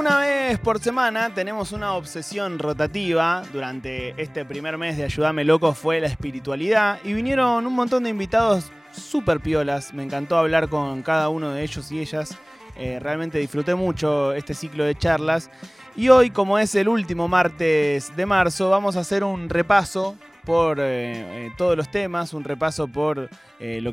una vez por semana tenemos una obsesión rotativa. Durante este primer mes de Ayúdame Loco fue la espiritualidad y vinieron un montón de invitados súper piolas. Me encantó hablar con cada uno de ellos y ellas. Eh, realmente disfruté mucho este ciclo de charlas. Y hoy, como es el último martes de marzo, vamos a hacer un repaso por eh, eh, todos los temas, un repaso por eh, lo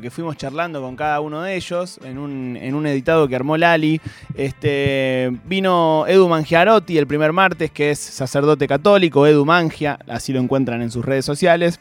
que fuimos charlando con cada uno de ellos en un, en un editado que armó Lali. Este, vino Edu Mangiarotti el primer martes, que es sacerdote católico, Edu Mangia, así lo encuentran en sus redes sociales.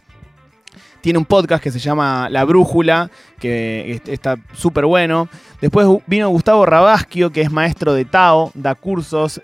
Tiene un podcast que se llama La Brújula, que está súper bueno. Después vino Gustavo Rabasquio, que es maestro de Tao, da cursos.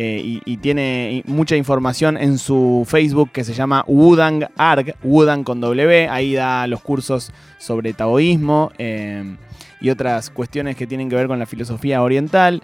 Eh, y, tiene mucha información en su Facebook que se llama Wudang Arg, Wudang con W. Ahí da los cursos sobre taoísmo eh, y otras cuestiones que tienen que ver con la filosofía oriental.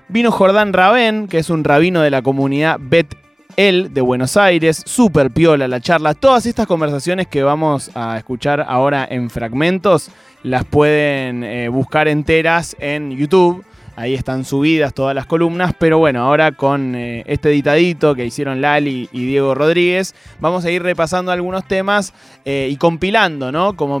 Vino Jordán Rabén, que es un rabino de la comunidad Bet El de Buenos Aires, súper piola la charla. Todas estas conversaciones que vamos a escuchar ahora en fragmentos las pueden eh, buscar enteras en YouTube. Ahí están subidas todas las columnas, pero bueno, ahora con eh, este editadito que hicieron Lali y Diego Rodríguez, vamos a ir repasando algunos temas eh, y compilando, ¿no? Como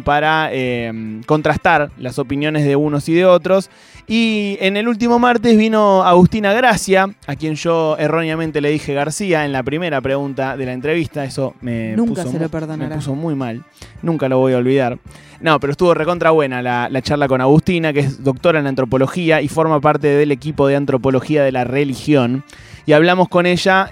para eh, contrastar las opiniones de unos y de otros. Y en el último martes vino Agustina Gracia, a quien yo erróneamente le dije García en la primera pregunta de la entrevista. Eso me, Nunca puso, se lo perdonará. me puso muy mal. Nunca lo voy a olvidar. No, pero estuvo recontra buena la, la, charla con Agustina, que es doctora en antropología y forma parte del equipo de antropología de la religión. Y hablamos con ella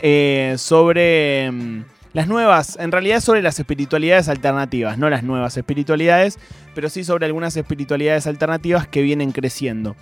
eh, sobre mm, las nuevas, en realidad sobre las espiritualidades alternativas, no las nuevas espiritualidades, pero sí sobre algunas espiritualidades alternativas que vienen creciendo.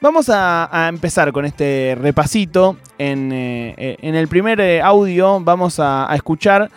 Vamos a, empezar con este repasito. En, eh, en el primer eh, audio vamos a escuchar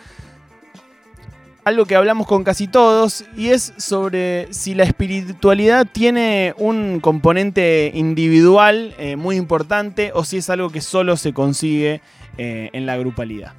algo que hablamos con casi todos y es sobre si la espiritualidad tiene un componente individual eh, muy importante o si es algo que solo se consigue eh, en la grupalidad.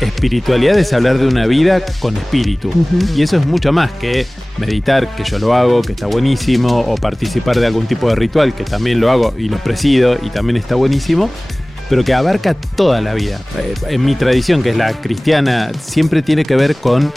Espiritualidad es hablar de una vida con espíritu. Uh -huh. Y eso es mucho más que meditar, que yo lo hago, que está buenísimo, o participar de algún tipo de ritual, que también lo hago y lo presido y también está buenísimo pero que abarca toda la vida. Eh, En mi tradición, que es la cristiana, siempre tiene que ver con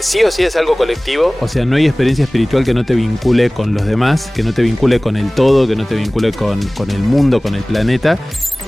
sí o sí es algo colectivo. O sea, no hay experiencia espiritual que no te vincule con los demás, que no te vincule con el todo, que no te vincule con, el mundo, con el planeta.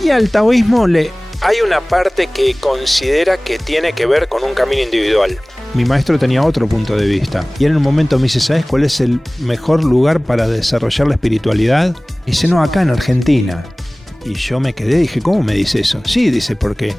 Y al taoísmo le hay una parte que considera que tiene que ver con un camino individual. Mi maestro tenía otro punto de vista. Y en un momento me dice, ¿sabes cuál es el mejor lugar para desarrollar la espiritualidad? Y dice, no, acá en Argentina. Y yo me quedé y dije, ¿cómo me dice eso? Sí, dice, porque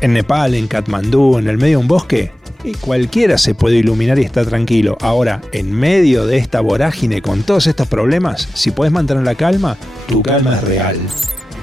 en Nepal, en Katmandú, en el medio de un bosque, y cualquiera se puede iluminar y está tranquilo. Ahora, en medio de esta vorágine con todos estos problemas, si puedes mantener la calma, tu calma es real.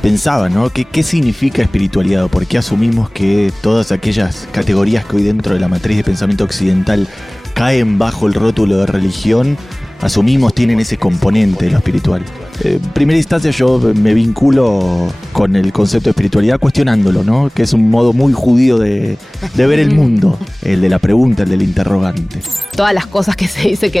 Pensaba, ¿no? ¿Qué, ¿Qué significa espiritualidad? ¿Por qué asumimos que todas aquellas categorías que hoy dentro de la matriz de pensamiento occidental caen bajo el rótulo de religión, asumimos tienen ese componente de lo espiritual? Eh, en primera instancia yo me vinculo con el concepto de espiritualidad cuestionándolo, ¿no? Que es un modo muy judío de, de ver el mundo, el de la pregunta, el del interrogante. Todas las cosas que se dice que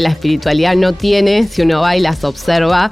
la espiritualidad no tiene, si uno va y las observa,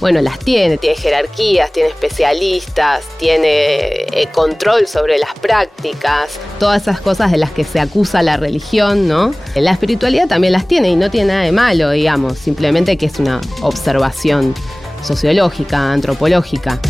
bueno, las tiene, tiene jerarquías, tiene especialistas, tiene eh, control sobre las prácticas, todas esas cosas de las que se acusa la religión, ¿no? La espiritualidad también las tiene y no tiene nada de malo, digamos, simplemente que es una observación sociológica, antropológica.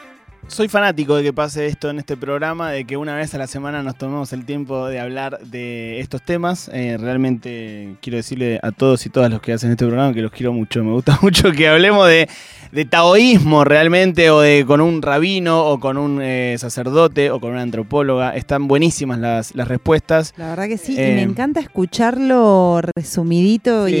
Soy fanático de que pase esto en este programa, de que una vez a la semana nos tomemos el tiempo de hablar de estos temas. Eh, realmente quiero decirle a todos y todas los que hacen este programa que los quiero mucho. Me gusta mucho que hablemos de, de taoísmo realmente, o de con un rabino, o con un eh, sacerdote, o con una antropóloga. Están buenísimas las, las respuestas. La verdad que sí, eh, y me encanta escucharlo resumidito sí, y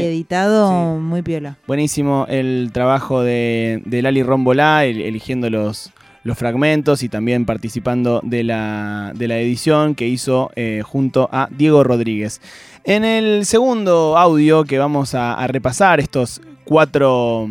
editado sí. muy piola. Buenísimo el trabajo de, de Lali Rombolá, el, eligiendo los los fragmentos y también participando de la, de la edición que hizo eh, junto a Diego Rodríguez. En el segundo audio que vamos a, repasar, estos cuatro,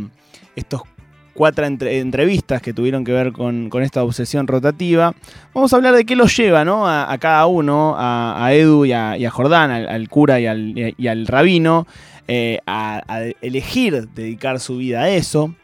estos cuatro entrevistas que tuvieron que ver con, esta obsesión rotativa. Vamos a hablar de qué los lleva ¿no? a, cada uno, a, Edu y a, Jordán, al, cura y al, rabino, eh, a, elegir dedicar su vida a eso.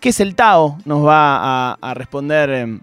¿Qué es el Tao? Nos va a, responder em,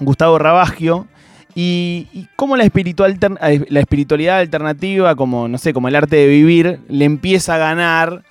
Gustavo Rabagio. Y, cómo la, espiritual, eh, la espiritualidad alternativa, como, no sé, como el arte de vivir, le empieza a ganar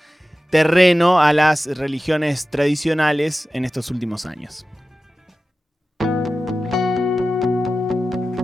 terreno a las religiones tradicionales en estos últimos años.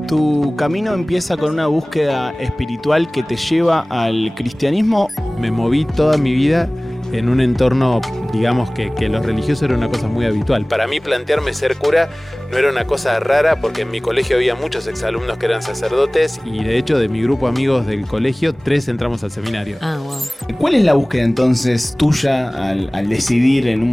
Tu camino empieza con una búsqueda espiritual que te lleva al cristianismo. Me moví toda mi vida en un entorno, digamos, que, que lo religioso era una cosa muy habitual. Para mí plantearme ser cura no era una cosa rara porque en mi colegio había muchos exalumnos que eran sacerdotes y de hecho de mi grupo de amigos del colegio, tres entramos al seminario. Ah, wow. ¿Cuál es la búsqueda entonces tuya al, decidir en un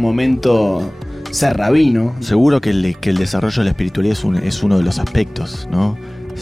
momento ser rabino? Seguro que el, que el desarrollo de la espiritualidad es, es uno de los aspectos, ¿no?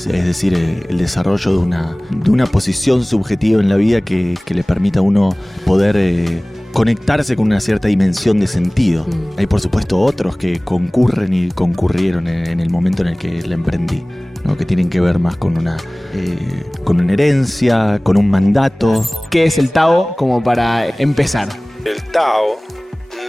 es decir, el desarrollo de una, de una posición subjetiva en la vida que, le permita a uno poder eh, conectarse con una cierta dimensión de sentido. Mm. Hay por supuesto otros que concurren y concurrieron en, el momento en el que la emprendí, ¿no? que tienen que ver más con una, eh, con una herencia, con un mandato. ¿Qué es el Tao como para empezar? El Tao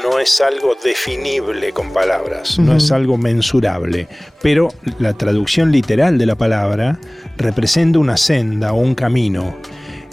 no es algo definible con palabras, no es algo mensurable, pero la traducción literal de la palabra representa una senda o un camino.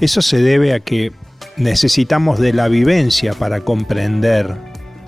Eso se debe a que necesitamos de la vivencia para comprender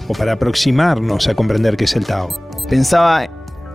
o para aproximarnos a comprender qué es el Tao. Pensaba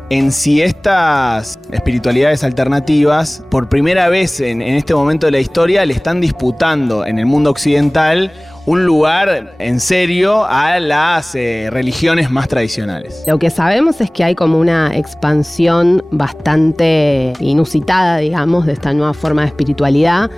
en si estas espiritualidades alternativas, por primera vez en, este momento de la historia, le están disputando en el mundo occidental un lugar en serio a las eh, religiones más tradicionales. Lo que sabemos es que hay como una expansión bastante inusitada, digamos, de esta nueva forma de espiritualidad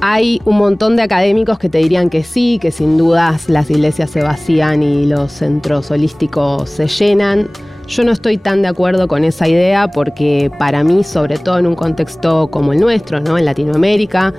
hay un montón de académicos que te dirían que sí, que sin dudas las iglesias se vacían y los centros holísticos se llenan. Yo no estoy tan de acuerdo con esa idea porque para mí, sobre todo en un contexto como el nuestro, ¿no? en Latinoamérica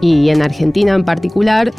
y en Argentina en particular,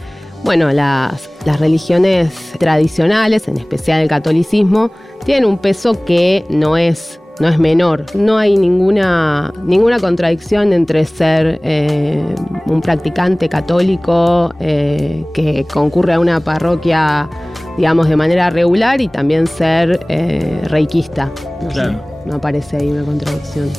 bueno, las, las religiones tradicionales, en especial el catolicismo, tienen un peso que no es no es menor. No hay ninguna, ninguna contradicción entre ser eh, un practicante católico eh, que concurre a una parroquia, digamos, de manera regular y también ser eh, reikista. No, no aparece ahí una contradicción.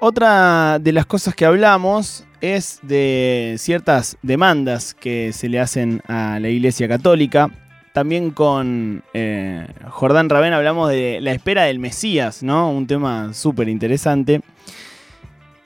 Otra de las cosas que hablamos es de ciertas demandas que se le hacen a la Iglesia Católica también con eh, Jordán Rabén hablamos de la espera del Mesías, ¿no? Un tema súper interesante.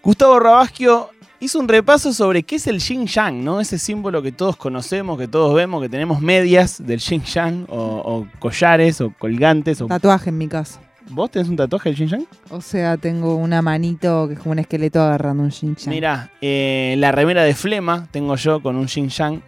Gustavo Rabasquio hizo un repaso sobre qué es el Xing Yang, ¿no? Ese símbolo que todos conocemos, que todos vemos, que tenemos medias del Xing Yang, o, collares, o colgantes. O... Tatuaje en mi caso. ¿Vos tenés un tatuaje del Xing Yang? O sea, tengo una manito que es como un esqueleto agarrando un Xing Yang. Mirá, eh, la remera de flema tengo yo con un Xing Yang.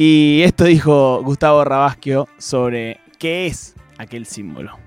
Y esto dijo Gustavo Rabasquio sobre qué es aquel símbolo.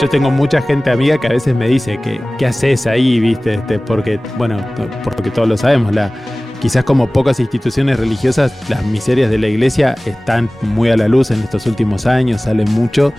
Yo tengo mucha gente amiga que a veces me dice que qué haces ahí, viste, este, porque, bueno, porque todos lo sabemos, la, quizás como pocas instituciones religiosas, las miserias de la iglesia están muy a la luz en estos últimos años, salen mucho.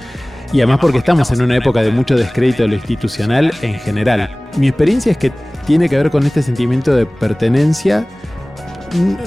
Y además porque estamos en una época de mucho descrédito de lo institucional en general. Mi experiencia es que tiene que ver con este sentimiento de pertenencia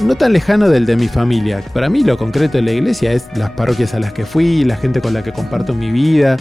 no tan lejano del de mi familia. Para mí lo concreto de la iglesia es las parroquias a las que fui, la gente con la que comparto mi vida.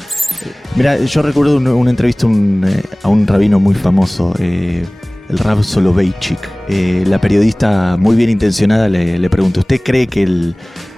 Mira, yo recuerdo una, entrevista eh, a un rabino muy famoso, eh, el Rab Soloveitchik. Eh, la periodista muy bien intencionada le, le pregunta, ¿usted cree que el,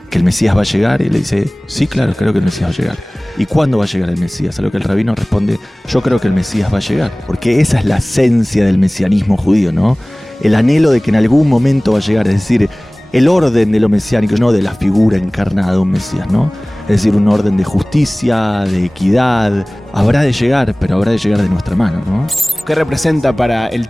que el Mesías va a llegar? Y le dice, sí, claro, creo que el Mesías va a llegar. ¿Y cuándo va a llegar el Mesías? A lo que el rabino responde, yo creo que el Mesías va a llegar. Porque esa es la esencia del mesianismo judío, ¿no? El anhelo de que en algún momento va a llegar, es decir, el orden de lo mesiánico, no de la figura encarnada de un Mesías, ¿no? Es decir, un orden de justicia, de equidad. Habrá de llegar, pero habrá de llegar de nuestra mano, ¿no? ¿Qué representa para el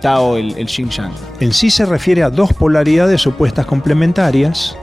Tao el, el Xinjiang? En sí se refiere a dos polaridades opuestas complementarias,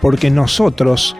porque nosotros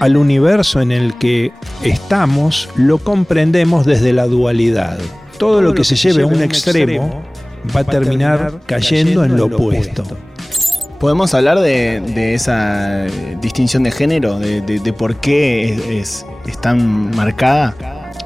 al universo en el que estamos lo comprendemos desde la dualidad. Todo, lo que, se, lleve a un, extremo, va a terminar cayendo en lo opuesto. ¿Podemos hablar de, de esa distinción de género? ¿De, de- de por qué es, es- es tan marcada?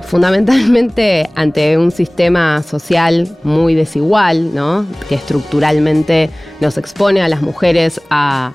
Fundamentalmente ante un sistema social muy desigual, ¿no? que estructuralmente nos expone a las mujeres a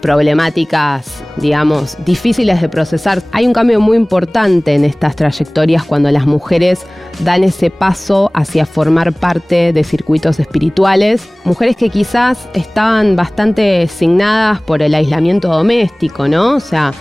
problemáticas, digamos, difíciles de procesar. Hay un cambio muy importante en estas trayectorias cuando las mujeres dan ese paso hacia formar parte de circuitos espirituales. Mujeres que quizás estaban bastante signadas por el aislamiento doméstico, ¿no? O sea,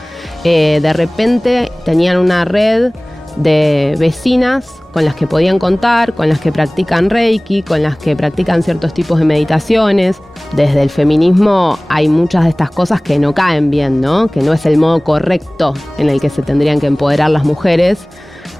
eh, de repente tenían una red de vecinas con las que podían contar, con las que practican reiki, con las que practican ciertos tipos de meditaciones. Desde el feminismo hay muchas de estas cosas que no caen bien, ¿no? Que no es el modo correcto en el que se tendrían que empoderar las mujeres,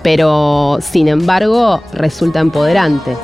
pero sin embargo resulta empoderante.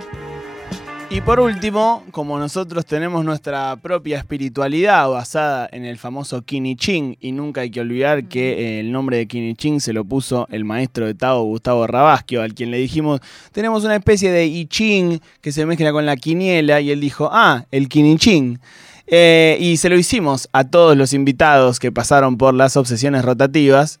Y por último, como nosotros tenemos nuestra propia espiritualidad basada en el famoso Kiniching, y nunca hay que olvidar que eh, el nombre de Kiniching se lo puso el maestro de Tao, Gustavo Rabasquio, al quien le dijimos, tenemos una especie de I Ching que se mezcla con la quiniela, y él dijo, ah, el Kiniching. Eh, y se lo hicimos a todos los invitados que pasaron por las obsesiones rotativas,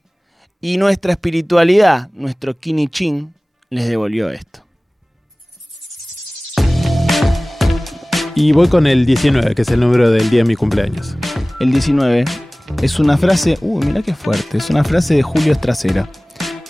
y nuestra espiritualidad, nuestro Kiniching, les devolvió esto. Y voy con el 19, que es el número del día de mi cumpleaños. El 19 es una frase, uh, mira qué fuerte, es una frase de Julio Estracera.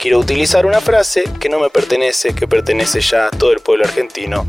Quiero utilizar una frase que no me pertenece, que pertenece ya a todo el pueblo argentino,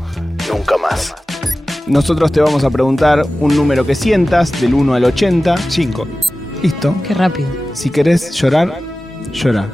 nunca más. Nosotros te vamos a preguntar un número que sientas, del 1 al 80. 5. Listo. Qué rápido. Si querés llorar, llora.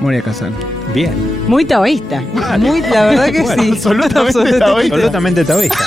Moria Casal. Bien. Muy taoísta. Muy, la verdad que Bueno, sí. absolutamente taoísta. Absolutamente taoísta.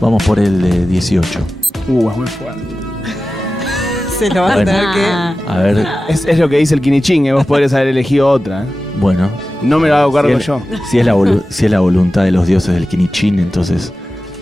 Vamos por el de 18. Uh, es muy fuerte. Se lo van a Bueno. tener que. A ver, Es, es lo que dice el Kiniching, eh, vos podrías haber elegido otra. eh. bueno. No me lo hago cargo si, yo. es, si es la volu- si es la voluntad de los dioses del Kinichin, entonces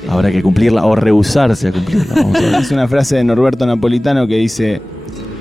habrá que cumplirla o rehusarse a cumplirla. Vamos a ver. Es una frase de Norberto Napolitano que dice,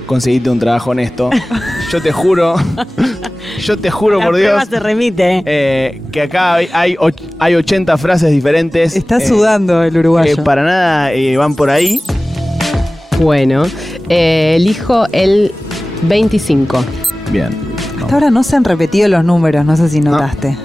conseguite un trabajo honesto. Yo te juro, yo te juro la por Dios, se remite. ¿eh? eh, que acá hay, hay, och- hay 80 frases diferentes. Está eh, sudando el uruguayo. que para nada eh, van por ahí. Bueno, eh, elijo el 25. Bien. Hasta ahora no se han repetido los números, no sé si notaste.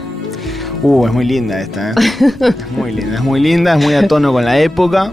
Uh, es muy linda esta, ¿eh? Es muy linda, es muy linda, es muy a tono con la época.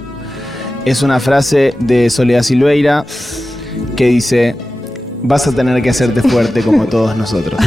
Es una frase de Soledad Silveira que dice, vas a tener que hacerte fuerte como todos nosotros.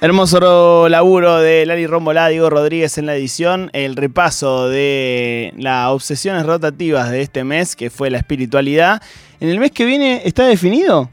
Hermoso laburo de Lali Rombolá, Diego Rodríguez en la edición, el repaso de las obsesiones rotativas de este mes, que fue la espiritualidad. En el mes que viene, ¿está definido?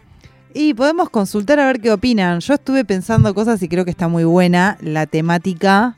Y podemos consultar a ver qué opinan. Yo estuve pensando cosas y creo que está muy buena la temática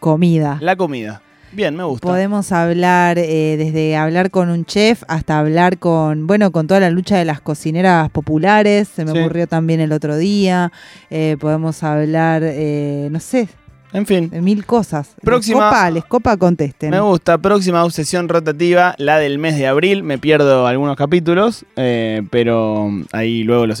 comida. La comida. Bien, me gusta. Podemos hablar eh, desde hablar con un chef hasta hablar con, bueno, con toda la lucha de las cocineras populares, se me Sí. ocurrió también el otro día. Eh, podemos hablar, eh, no sé, En fin, de mil cosas. Próxima- Les copa, les copa, contesten. me gusta. Próxima obsesión rotativa, la del mes de abril. Me pierdo algunos capítulos, eh, pero ahí luego los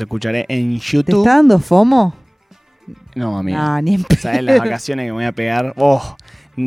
escucharé en ¿Te YouTube. está dando FOMO? No, amigo. Ah, ni en ¿Sabes las vacaciones que me voy a pegar? Oh,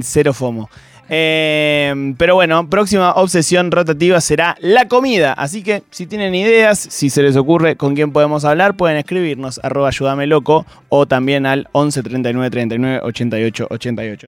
cero FOMO. Eh, pero bueno, próxima obsesión rotativa será la comida. Así que si tienen ideas, si se les ocurre con quién podemos hablar, pueden escribirnos arroba ayúdame loco o también al 11 39 39 88 88.